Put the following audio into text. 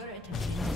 turret has been